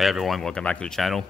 Hey everyone, welcome back to the channel.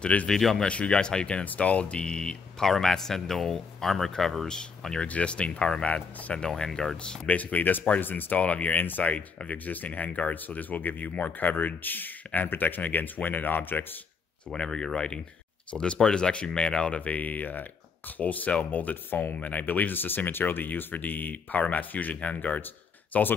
Today's video, I'm going to show you guys how you can install the PowerMadd Sentinel armor covers on your existing PowerMadd Sentinel handguards. Basically, this part is installed on your inside of your existing handguards, so this will give you more coverage and protection against wind and objects, so whenever you're riding. So this part is actually made out of a uh, closed cell molded foam, and I believe it's the same material they use for the PowerMadd Fusion handguards. It's also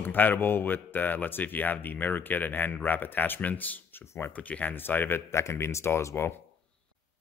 compatible with, uh, let's say if you have the mirror kit and hand wrap attachments. So if you want to put your hand inside of it, that can be installed as well.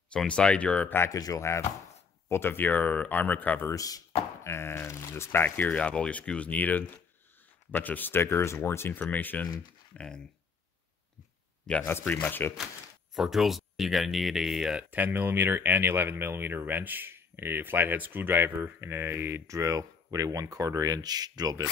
So inside your package, you'll have both of your armor covers. And this back here, you have all your screws needed. A bunch of stickers, warranty information, and yeah, that's pretty much it. For tools, you're going to need a uh, 10 millimeter and 11 millimeter wrench, a flathead screwdriver, and a drill with a one quarter inch drill bit.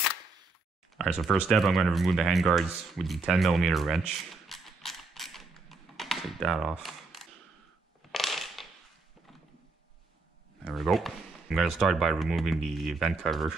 All right, so first step, I'm going to remove the handguards with the 10 millimeter wrench. Take that off. There we go. I'm going to start by removing the vent cover.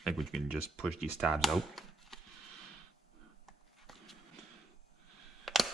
I think we can just push these tabs out.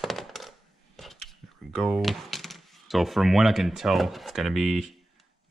There we go. So from what I can tell, it's going to be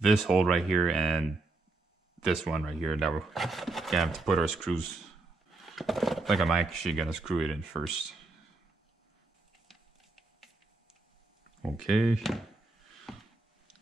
this hole right here and this one right here that we're going to have to put our screws I think I'm actually gonna screw it in first. Okay.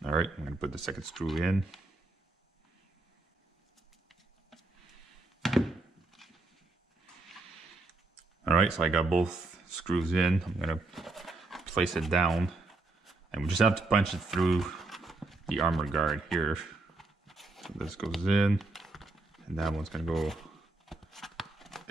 All right, I'm gonna put the second screw in. All right, so I got both screws in. I'm gonna place it down and we just have to punch it through the armor guard here. So this goes in and that one's gonna go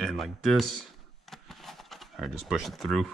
in like this. Right, just push it through.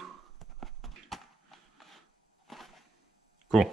Cool.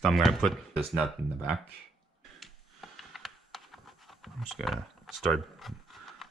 So I'm gonna put this nut in the back. I'm just gonna start,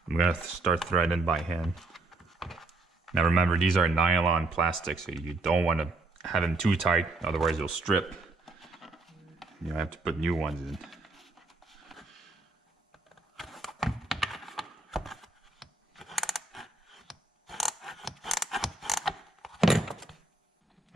I'm gonna start threading by hand. Now remember, these are nylon plastic, so you don't wanna have them too tight, otherwise you'll strip. You have to put new ones in.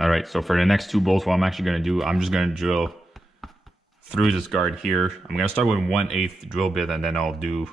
All right, so for the next two bolts, what I'm actually gonna do, I'm just gonna drill through this guard here. I'm gonna start with 1 8 drill bit and then I'll do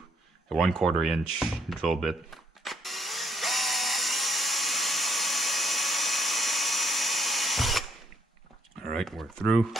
a 1 quarter inch drill bit. All right, we're through.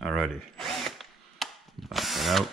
Alrighty, back it out.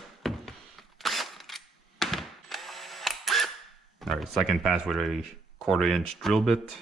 All right, second pass with a quarter inch drill bit.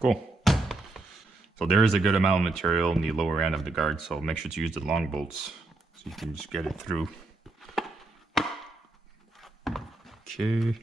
Cool. So there is a good amount of material in the lower end of the guard, so make sure to use the long bolts so you can just get it through. Okay.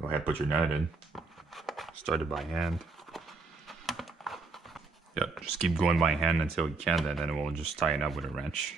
Go ahead, put your nut in started by hand. Yep, just keep going by hand until you can, and then we'll just tighten up with a wrench.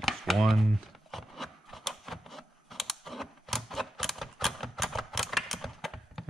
That's one.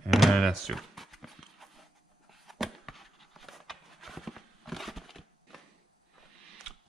And that's two.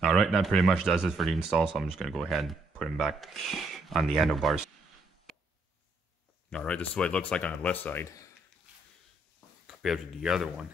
All right, that pretty much does it for the install, so I'm just gonna go ahead and put them back on the handlebars. All right, this is what it looks like on the left side compared to the other one.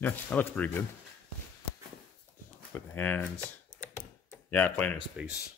Yeah, that looks pretty good. Put the hands. Yeah, plenty of space.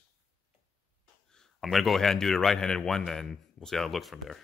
I'm gonna go ahead and do the right-handed one, and we'll see how it looks from there.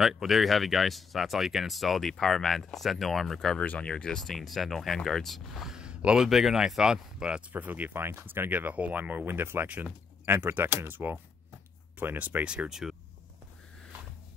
Alright, well there you have it guys. So that's all you can install the PowerMadd Sentinel armor covers on your existing Sentinel handguards. A little bit bigger than I thought, but that's perfectly fine. It's going to give a whole lot more wind deflection and protection as well. Plenty of space here too.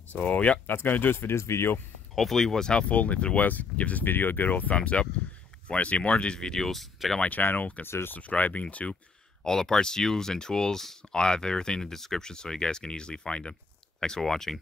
So yeah, that's going to do it for this video. Hopefully it was helpful. If it was, give this video a good old thumbs up. If you want to see more of these videos, check out my channel. Consider subscribing too. All the parts used and tools, I'll have everything in the description so you guys can easily find them. Thanks for watching.